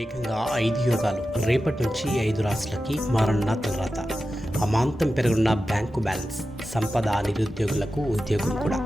ఏకంగా ఐదు యోగాలు. రేపటి నుంచి ఐదు రాశులకి మారన్న తర్వాత అమాంతం పెరుగున్న బ్యాంకు బ్యాలెన్స్ సంపద నిరుద్యోగులకు ఉద్యోగం కూడా.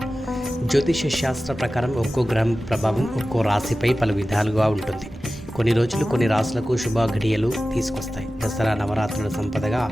జ్యోతిష శాస్త్ర ప్రకారం ఒక్కో గ్రహం ప్రభావం ఒక్కో రాశిపై పలు విధాలుగా ఉంటుంది. కొన్ని రోజులు కొన్ని రాశులకు శుభ ఘడియలు తీసుకొస్తాయి. దసరా నవరాత్రుల సంపదగా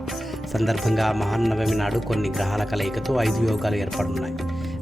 సందర్భంగా మహానవమి నాడు కొన్ని గ్రహాల కలయికతో ఐదు యోగాలు ఏర్పడున్నాయి.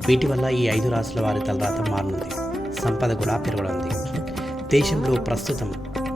వీటి వల్ల ఈ ఐదు రాశుల వారి తలరాత మారనుంది సంపద కూడా పెరగనుంది. దేశంలో ప్రస్తుతం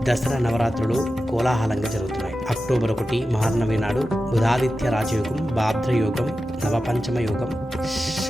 దసరా నవరాత్రులు కోలాహలంగా జరుగుతున్నాయి. అక్టోబర్ ఒకటి మహానవమి నాడు బుధాదిత్య రాజయోగం భాద్రయోగం నవపంచమ యోగం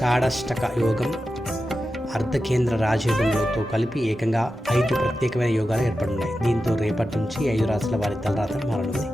షాడష్టక యోగం అర్ధకేంద్ర రాజయోగంతో కలిపి ఏకంగా ఐదు ప్రత్యేకమైన యోగాలు ఏర్పడున్నాయి. దీంతో రేపటి నుంచి ఐదు రాశుల వారి తలరాత మారనుంది.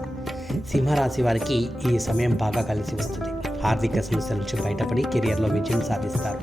సింహరాశి వారికి ఈ సమయం బాగా కలిసి వస్తుంది. ఆర్థిక సమస్యల నుంచి బయటపడి కెరియర్లో విజయం సాధిస్తారు.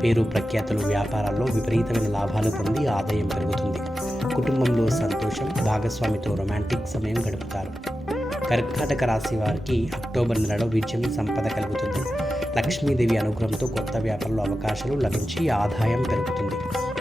పేరు ప్రఖ్యాతులు వ్యాపారాల్లో విపరీతమైన లాభాలు పొంది ఆదాయం పెరుగుతుంది. కుటుంబంలో సంతోషం భాగస్వామితో రొమాంటిక్ సమయం గడుపుతారు. కర్కాటక రాశి వారికి అక్టోబర్ నెలలో విజయం సంపద కలుగుతుంది. లక్ష్మీదేవి అనుగ్రహంతో కొత్త వ్యాపారంలో అవకాశాలు లభించి ఆదాయం పెరుగుతుంది.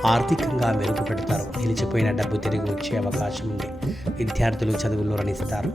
ఆర్థికంగా మెరుగుపెడతారు. నిలిచిపోయిన డబ్బు తిరిగి వచ్చే అవకాశం ఉంది. విద్యార్థులు చదువుల్లో రణిస్తారు.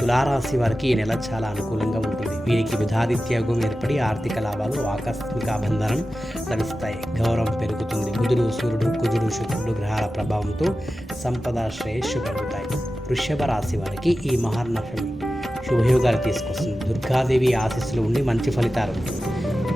తులారాశి వారికి ఈ నెల చాలా అనుకూలంగా ఉంటుంది. వీరికి విధాదిత్యోగం ఏర్పడి ఆర్థిక లాభాలు ఆకస్మిక బంధనం లభిస్తాయి. గౌరవం పెరుగుతుంది. బుధుడు సూర్యుడు కుజుడు శుక్రుడు గ్రహాల ప్రభావంతో సంపద శ్రేయస్సు పెరుగుతాయి వృషభ రాశి వారికి ఈ మహానవమి శుభయోగాలు తీసుకొస్తుంది. దుర్గాదేవి ఆశీస్సులు ఉండి మంచి ఫలితాలు.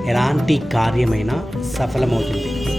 ఎలాంటి కార్యమైనా సఫలమవుతుంది.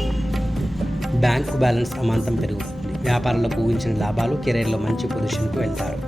బ్యాంకు బ్యాలెన్స్ అమాంతం పెరుగుతుంది. వ్యాపారంలో ఊహించిన లాభాలు కెరీర్లో మంచి పొజిషన్కు వెళ్తారు.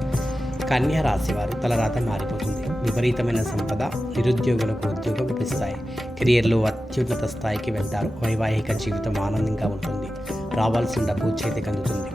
కన్యా రాశి వారు తలరాత మారిపోతుంది. విపరీతమైన సంపద నిరుద్యోగులకు ఉద్యోగం లభిస్తాయి. కెరియర్లో అత్యున్నత స్థాయికి వెళ్తారు. వైవాహిక జీవితం ఆనందంగా ఉంటుంది. రావాల్సిన డబ్బు చేతికి అందుతుంది.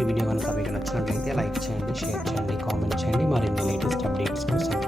ఈ వీడియో కనుక మీకు నచ్చినట్లయితే లైక్ చేయండి షేర్ చేయండి కామెంట్ చేయండి. మరిన్ని లేటెస్ట్ అప్డేట్స్ కోసం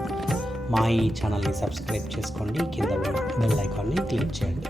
మా ఈ ఛానల్ని సబ్స్క్రైబ్ చేసుకోండి. కింద ఉన్న బెల్ ఐకాన్ని క్లిక్ చేయండి.